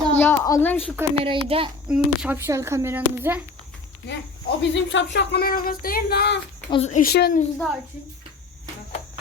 daha. Ya alın şu kamerayı da hmm, şapşal kameranızı. Ne? O bizim şapşak kameramız değil lan. O z- ışığınızı da açın.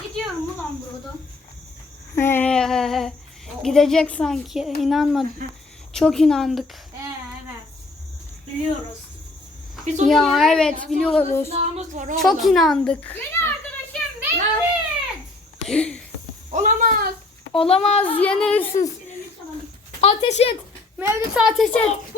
Gidiyorum ulan buradan. He, he, he. Gidecek sanki. İnanmadım. Çok inandık. Ee, evet. Biliyoruz. Biz Ya, onu yeriz evet, ya. biliyoruz. Silahımız var oğlum. Çok inandık. Yeni arkadaşım Mehmet. Olamaz. Olamaz yeni hırsız. Ateş et. Mevlüt ateş et.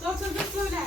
Dur dur dur söyle.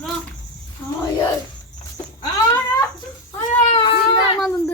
Lan. Hayır. Hayır. Hayır. Silahım alındı.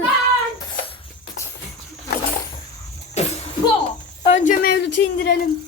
Önce Mevlüt'ü indirelim.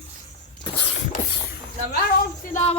Ver o silahı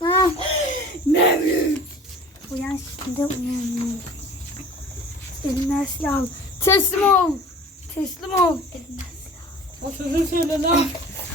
bana. Mevlüt. Uyan şimdi uyan. Elinden silah al. Teslim ol. Teslim ol. O sözü söyle lan.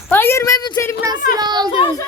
Hayır Mevlüt elimden silah aldı.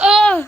Ah.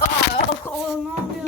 Ah, o ne oluyor?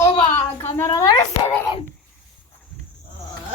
Oba kameraları severim.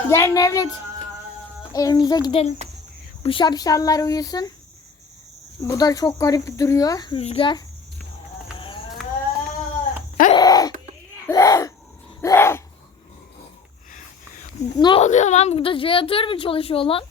Gel Mevlüt. Evimize gidelim. Bu şapşallar uyusun. Bu da çok garip duruyor. Rüzgar. Ne oluyor lan? Burada jeneratör mü çalışıyor lan?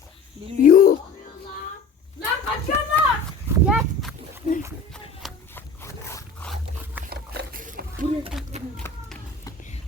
Yuh. Lan kaçıyorlar. Gel.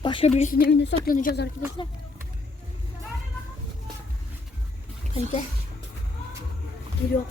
Başka birisinin evinde saklanacağız arkadaşlar. Hadi gel. Geliyor.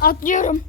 Atlıyorum.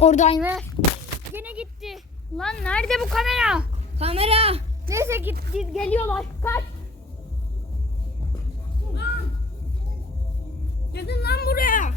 Oradayım ve yine gitti. Lan nerede bu kamera? Kamera. Neyse git, git geliyorlar. Kaç. Gidin lan buraya.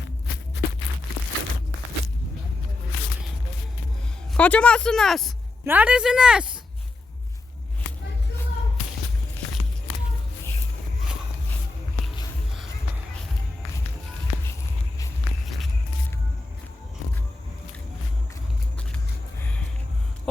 Kaçamazsınız. Neredesiniz?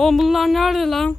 Oğlum bunlar nerede lan?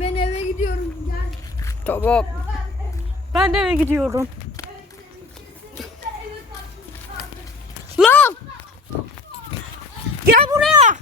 Ben eve gidiyorum. Gel. Tamam. Ben de eve gidiyorum. Lan! Gel buraya.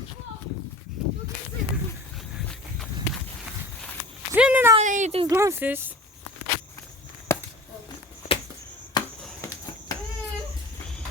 Senin aileyiz lan siz.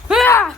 Hıa!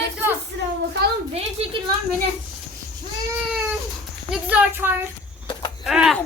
Neyse sıra bakalım. Beni çekin lan beni. Hmm, ne güzel çay. Ah!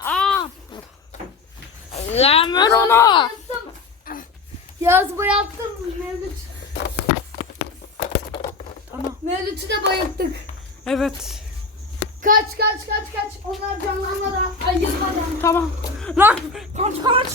Aa! Lan ver onu. Yaz bayılttım Mevlüt. Tamam. Mevlüt'ü de bayılttık. Evet. Kaç kaç kaç kaç. Onlar canlanmadan, ayılmadan. Tamam. Lan kaç kaç.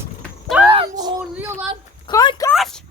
Kaç. Horluyorlar. Kaç kaç.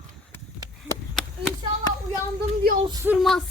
İnşallah uyandım diye osurmaz.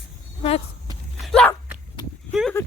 Evet. Lan.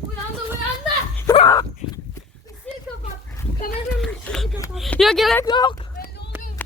Uyandı uyandı. Isır kapat. Kameranın ışığını kapat. Ya gerek yok. Belli oluyor.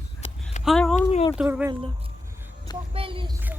Hayır olmuyordur belli. Çok belli işte.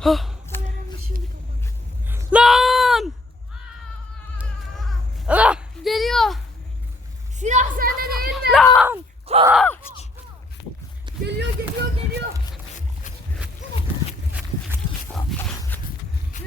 Hah. Kameranın ışığını kapat. Lan. Ah, Geliyor. Silah sende değil mi? Lan. Kaç. Geliyor geliyor geliyor.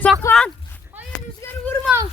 Saklan. Hayır rüzgarı vurma.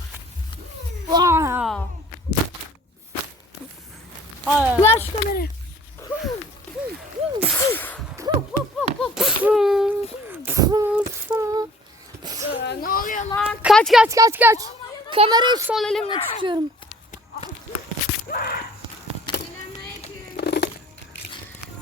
Vay. Hayır. Ver şu kamerayı. ne oluyor lan? Kaç kaç kaç kaç. Kamerayı sol elimle tutuyorum.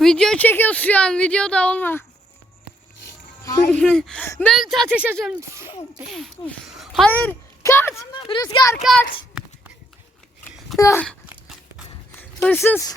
Video çekiyoruz şu an. Videoda olma. Mevlüt ateş açıyorum. Hayır. Kaç. Rüzgar kaç. Ah. Hırsız.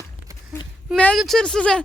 Mevlüt hırsızı.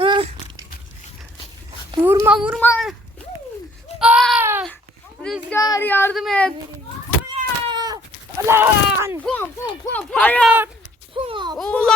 Ah. Vurma vurma. Aa! Rüzgar yardım et. Lan! Hayır. Oğlum.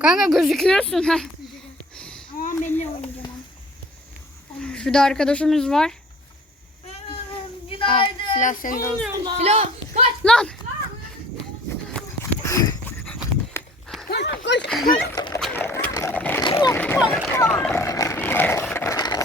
Kanka gözüküyorsun ha. Şurada arkadaşımız var. Günaydın. silah senin de olsun. Silah. Kaç. Lan!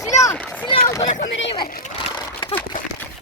Silah. Silah al bana kamerayı ver.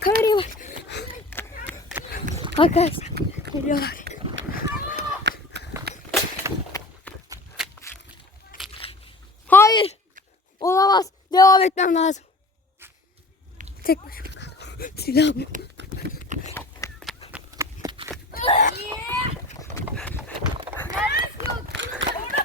Kamerayı ver. Arkadaşlar geliyorlar. Hayır. Olamaz. Devam etmem lazım. Tek. Silahım. yok.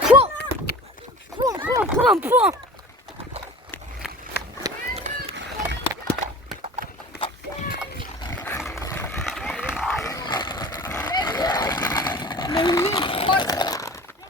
Pum. Pum pum pum.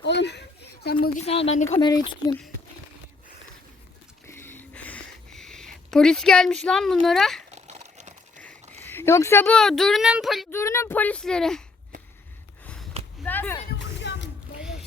Oğlum sen bu ikisini al ben de kamerayı tutayım. Polis gelmiş lan bunlara. Yoksa bu Duru'nun poli- Duru'nun polisleri. Ben seni vuracağım.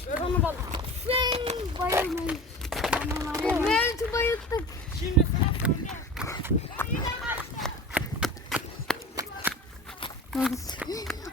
Ver onu bana. Sen bayılmayın. Bana var ya. Mevlüt'ü bayılttık. Şimdi sıra sende.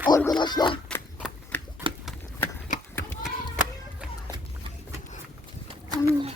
Arkadaşlar. Anne.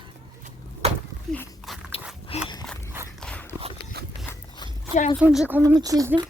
Yani sonuçta kolumu çizdim.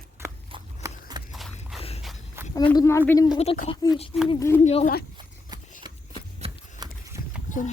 Ama bunlar benim burada kahve içtiğimi bilmiyorlar. Canım.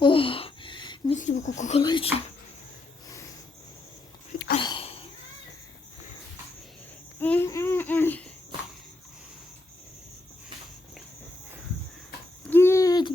Oh, mis gibi Coca-Cola için.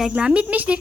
Reklam bitmiştir.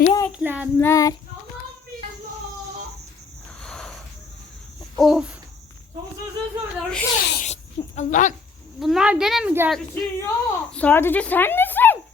Reklamlar. Of. Allah. Bunlar gene mi geldi? Sadece sen misin?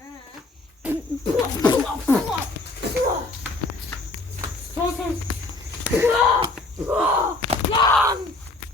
Lan!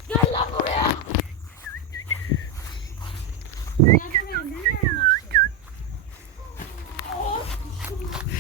Gel lan buraya.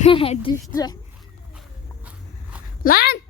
Düştü. Lan!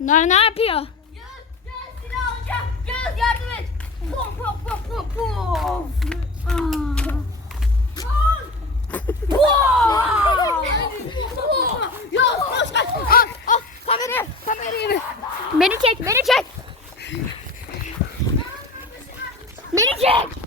Bunlar ne yapıyor? Gel, gel silah alacağım. Gel yardım et. Pum pum pum pum pum. Ya koş kaç. Al al kamerayı kamerayı ver. Beni çek beni çek. Beni çek.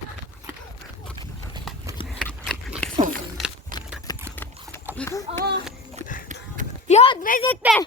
Ya benzetme.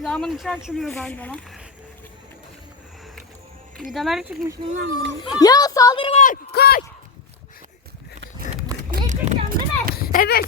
Lağımın içi açılıyor galiba lan. Vidaları çıkmış lan bunun. Ya saldırı var. Kaç. Ne çekeceğim değil mi? Evet.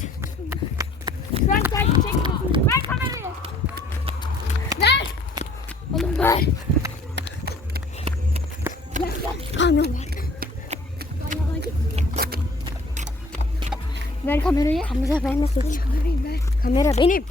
Kamera ben nasıl çıkarayım? Kamera benim.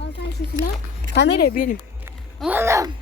Altay sesi lan. Kamera benim. Oğlum.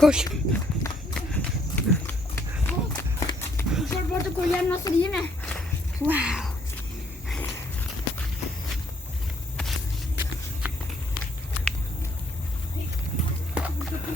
Koş. Kuşlar bu arada kolyem nasıl iyi mi? Wow.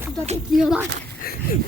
Suda bekliyorlar.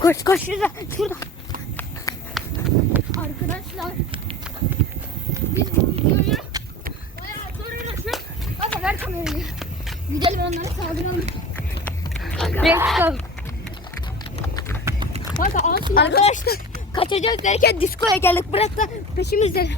Koş koş şurada. Şurada. Arkadaşlar biz bu videoyu bayağı zor uğraşıyoruz. Hadi ver kamerayı. Gidelim onlara saldıralım. Kanka al silahı. Arkadaşlar kaçacağız derken diskoya geldik. Bırak da peşimizde.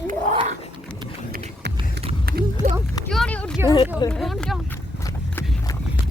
Yor yor yor yor yor yor.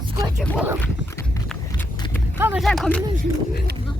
Skoç yapalım. Kanka sen Ver ver.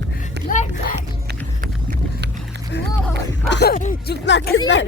Çıplak kızlar.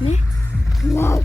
Ne? Wow.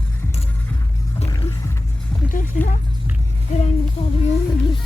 Ötesine herhangi bir saldırı görmediniz.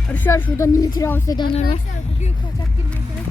Arkadaşlar şurada milleti rahatsız edenler var. Arkadaşlar bugün kaçak girmeyeceğiz.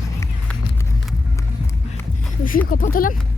Işığı kapatalım.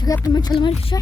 Şaka yaptım açalım arkadaşlar.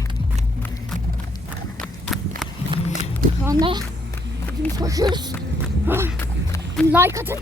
Şu anda ikimiz koşuyoruz. Like atın.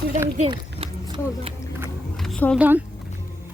Şuradan gidelim. Solda. Soldan.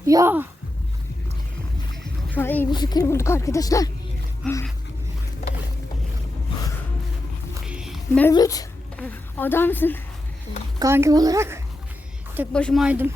Ya. Şu an iyi bir fikir bulduk arkadaşlar. Mevlüt. Adamsın. Kanki olarak tek başımaydım.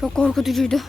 Çok korkutucuydu.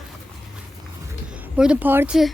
Bu arada parti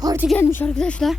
parti gelmiş arkadaşlar.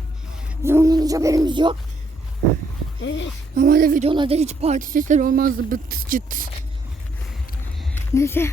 Bizim ondan hiç haberimiz yok. Normalde videolarda hiç parti sesleri olmazdı. Bıt cıt. Neyse.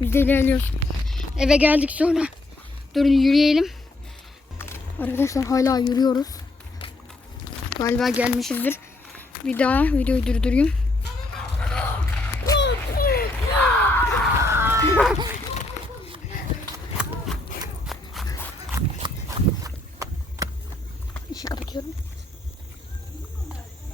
Biz de ilerliyoruz. Eve geldik sonra. Durun yürüyelim. Arkadaşlar hala yürüyoruz. Galiba gelmişizdir. Bir daha videoyu durdurayım. İşi kapatıyorum.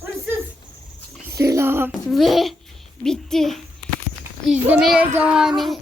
Hırsız. Selam ve bitti. İzlemeye devam et.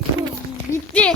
Bitti.